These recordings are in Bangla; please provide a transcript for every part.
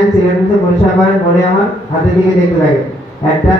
নেন সিলেট হচ্ছে পরিষ্কার করেন করে আমার হাতের দিকে দেখতে লাগে। একটা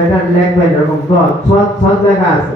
একটা লেখবেন এরকম সৎ সৎ সৎ লেখা আছে।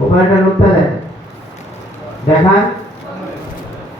ওপরে একটা নুক্তা দেন দেখান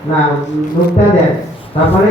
না নুক্তা দেন তারপরে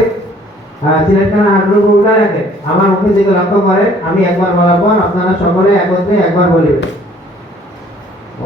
আহ, সিলেট খানা হাঁটুর উল্টা রাখেন আমার মুখের দিকে লক্ষ্য করেন আমি একবার বলার পর আপনারা সকলে একত্রে একবার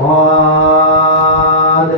অদ।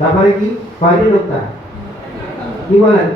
তারপরে কি? কয়টি নুক্তা কি বলেন?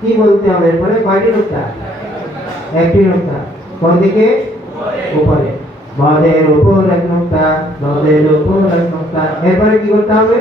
কি বলতে হবে? এরপরে কয়টি নুক্তা একটি নুক্তা কোন দিকে? উপরে। বদের উপর এক নুক্তা বদের উপর এক নুক্তা এরপরে কি করতে হবে?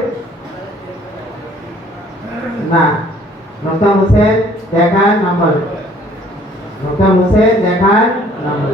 না। নুক্তা মুছে দেখান নাম্বার। নুক্তা মুছে দেখান নাম্বার।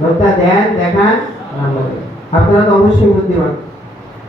নুক্তা দেন দেখান নাম্বার। আপনারা তো অবশ্যই বুদ্ধিমান।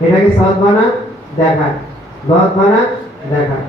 এটাকে সৎ বানান দেখান দশ বানান দেখান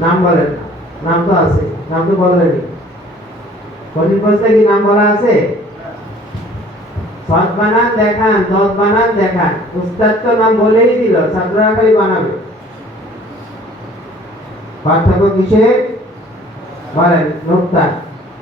নাম বলেন। নাম তো আছে। নাম তো বললেনি কঠিন প্রশ্নে কি, নাম বলা আছে? সৎ বানান দেখান দশ বানান দেখান। উস্তাদ তো নাম বলেই দিল, ছাত্ররা খালি বানাবে। পার্থক্য কিসে? বলেন, নোক্তা।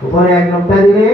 উপরে এক নোক্তা দিলে?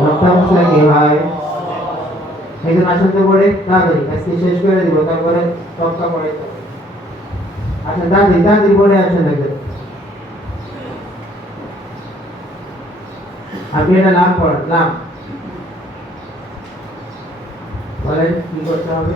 নোক্তা মুসলে কি হয়? একজন আসেন তো পড়ে, তাড়াতাড়ি, আজকে শেষ করে দিব, তারপরে টপকা পড়ে। আচ্ছা তাড়াতাড়ি তাড়াতাড়ি পড়ে আসেন একজন আপনি এটা লাভ পড়েন লাভ বলেন, কি করতে হবে?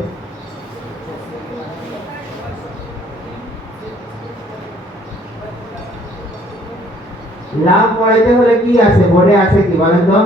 লাভ পড়াইতে হলে কি আছে? বোর্ডে আছে কি? বলেন তো।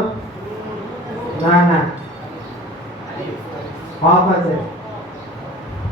না না। অফ আছে।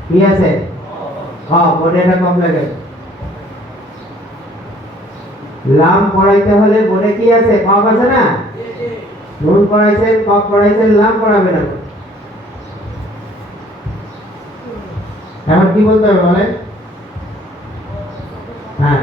কি আছে? বোর্ডে এটা কম লাগে। লাম পড়াইতে হলে বোর্ডে কি আছে? কফ আছে না? নুন পড়াইছেন কফ পড়াইছেন, লাম পড়াবে না। এখন কি বলতে হবে বলেন? হ্যাঁ।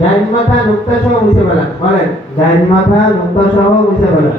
ডাইন মাথা, নুক্তা সহ মুছে ফেলান, বলেন। ডাইন মাথা, নুক্তা সহ মুছে ফেলান।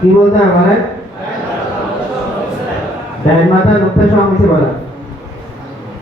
কি বলতে হবে বলেন? ডাইন মাথা, নুক্তা সহ মুছে ফেলান।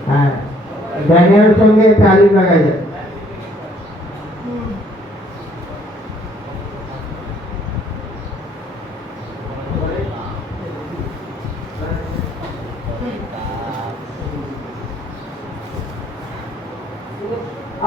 হ্যাঁ। সঙ্গে একটা লাগাই যায়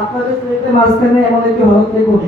আপনাদের স্লেটের মাঝখানে এমন একটি হরফ লিখুন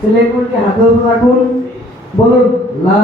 স্লেটগুলিকে হাতের উপর রাখুন। বলুন, লা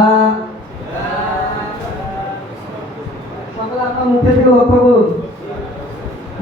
সকালে আপনার মুখের দিকে লক্ষ্য করুন।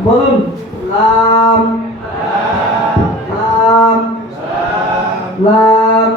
বলুন লাম লাম লাম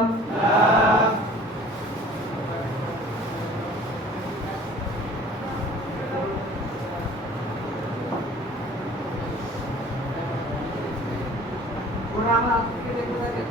ওরা আমার হাত থেকে দেখতে থাকে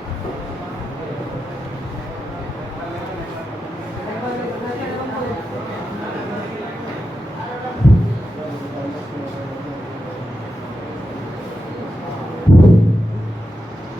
একবার দেখতে থাকে এরকম করে।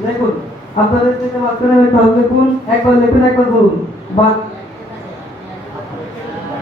দেখুন আপনাদের থেকে মাঝখানে আমি হাত লিখুন একবার লিখুন, একবার বলুন। বা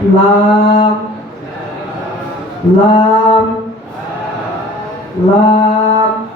লাম লাম লাম।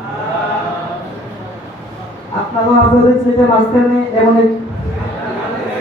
আপনারও আপনাদের সেটা মাঝখানে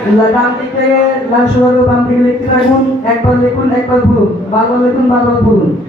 লা- ডান দিক থেকে লাল সবার বাম দিকে লিখতে থাকুন, একবার লিখুন, একবার বলুন। বারবার লিখুন, বারবার বলুন।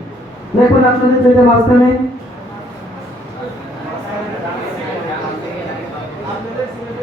দেখুন আপনাদের সেটা মাঝখানে।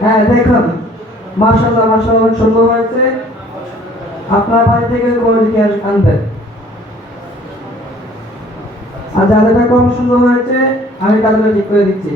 হ্যাঁ দেখুন। মার্শাল্লাহ মার্শাল্লাহ সুন্দর হয়েছে। আপনার বাড়ি থেকে কোয়ালিটি আনবেন। আর যাদেরটা কম সুন্দর হয়েছে, আমি তাদেরকে ঠিক করে দিচ্ছি।